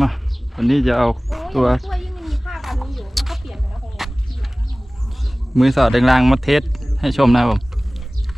มาวันนี้จะเอาตัวตัวยิ่งมีค่ากันนี้อยู่มันก็เปลี่ยนไปแล้วคงมือสอดแรงๆมาเทสให้ชมนะครับผม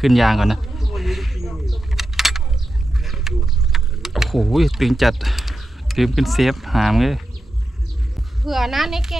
ขึ้นยางก่อนนะ โอ้โหตึงจัดลืมขึ้นเซฟหามเลยเผื่อนะในแก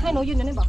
ให้หนูยืนอยู่นี่บอก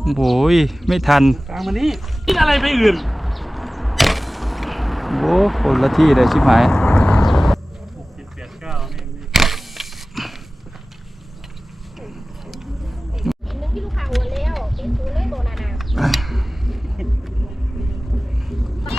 โอ้โหไม่ทันกลางมานี่คิดอะไรไปอื่น โอ้โหคนละที่เลยชิบหายหกเจ็ดแปดเก้านี่นี่เห็นนึงที่ลูกค้าหัวแล้วเป็นศูนย์เลยโบนานา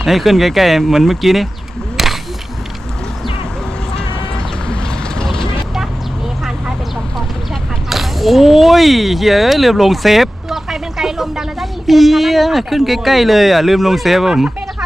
ให้ขึ้นใกล้ๆเหมือนเมื่อกี้นี่จ้ะนี่ผ่านท้ายเป็นกองคอที่แค่ผ่านท้ายไหมโอ้ยเฮ้ยลืมลงเซฟตัวไกลเป็นไกลลมดันนะจ๊ะมีเฮียขึ้นใกล้ๆเลยอะลืมลงเซฟครับผมเป็นนะคะ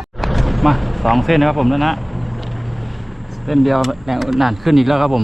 มา สองเส้นนะครับผมแล้วนะเส้นเดียวแรงนานขึ้นอีกแล้วครับผม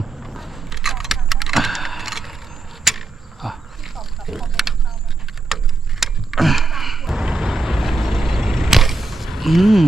อืม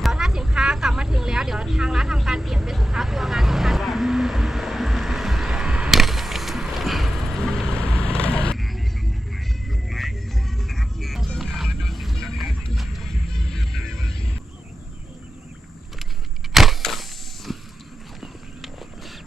เดี๋ยวถ้าสินค้ากลับมาถึงแล้ว เดี๋ยวทางร้านทำการเปลี่ยนเป็นสินค้าตัวงาน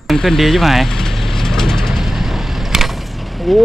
มันขึ้นดีใช่ไหมโอ้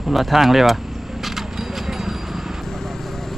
คนละทางเลยวะ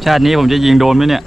ชาตินี้ผมจะยิงโดนไหมเนี่ย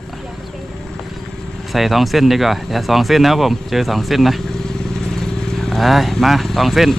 ใส่สองเส้นดีกว่าเดี๋ยวสองเส้นนะครับผม เจอสองเส้นนะไปมาสองเส้น